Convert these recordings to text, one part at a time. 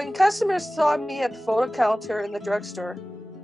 When customers saw me at the photo counter in the drugstore,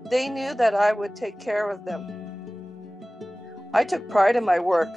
they knew that I would take care of them. I took pride in my work.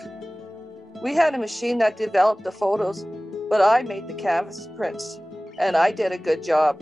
We had a machine that developed the photos, but I made the canvas prints, and I did a good job.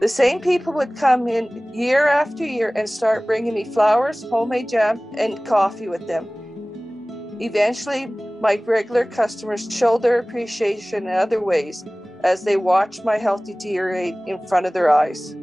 The same people would come in year after year and start bringing me flowers, homemade jam, and coffee with them. Eventually, my regular customers showed their appreciation in other ways as they watched my health deteriorate in front of their eyes.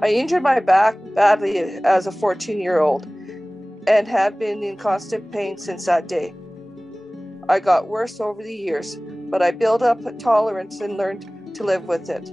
I injured my back badly as a 14 year old and have been in constant pain since that day. I got worse over the years, but I built up a tolerance and learned to live with it.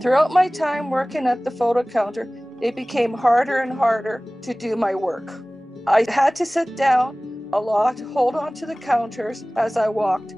Throughout my time working at the photo counter, it became harder and harder to do my work. I had to sit down a lot, to hold on to the counters as I walked.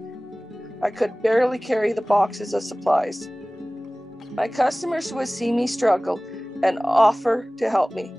I could barely carry the boxes of supplies. My customers would see me struggle and offer to help me.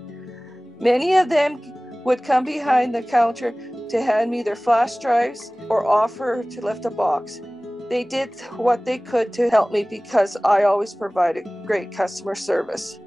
Many of them would come behind the counter to hand me their flash drives or offer to lift a box. They did what they could to help me because I always provided great customer service.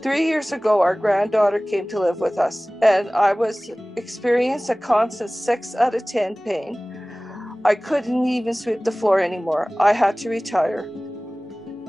Three years ago, our granddaughter came to live with us, and I was experiencing a constant six out of 10 pain. I couldn't even sweep the floor anymore. I had to retire.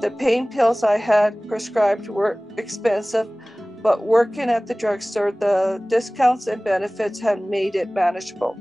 The pain pills I had prescribed were expensive, but working at the drugstore, the discounts and benefits had made it manageable.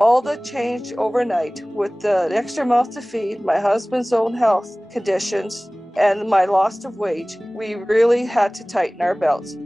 All that changed overnight with the extra mouth to feed, my husband's own health conditions, and my loss of weight, we really had to tighten our belts.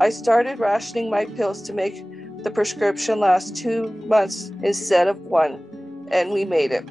I started rationing my pills to make the prescription last two months instead of one, and we made it.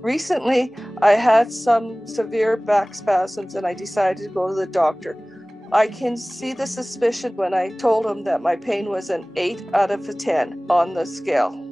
Recently, I had some severe back spasms and I decided to go to the doctor. I can see the suspicion when I told him that my pain was an 8 out of a 10 on the scale.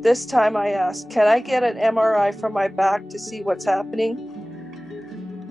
This time I asked, Can I get an MRI for my back to see what's happening?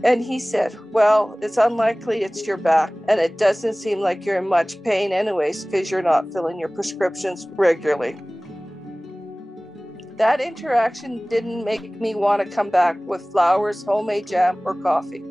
And he said, Well, it's unlikely it's your back, and it doesn't seem like you're in much pain, anyways, because you're not filling your prescriptions regularly. That interaction didn't make me want to come back with flowers, homemade jam, or coffee.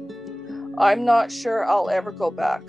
I'm not sure I'll ever go back.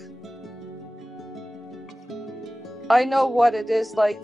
I know what it is like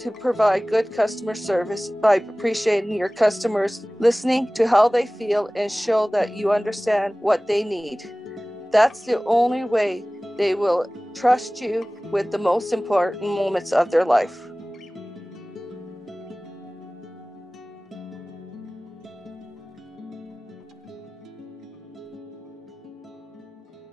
to provide good customer service by appreciating your customers, listening to how they feel, and show that you understand what they need. That's the only way they will trust you with the most important moments of their life.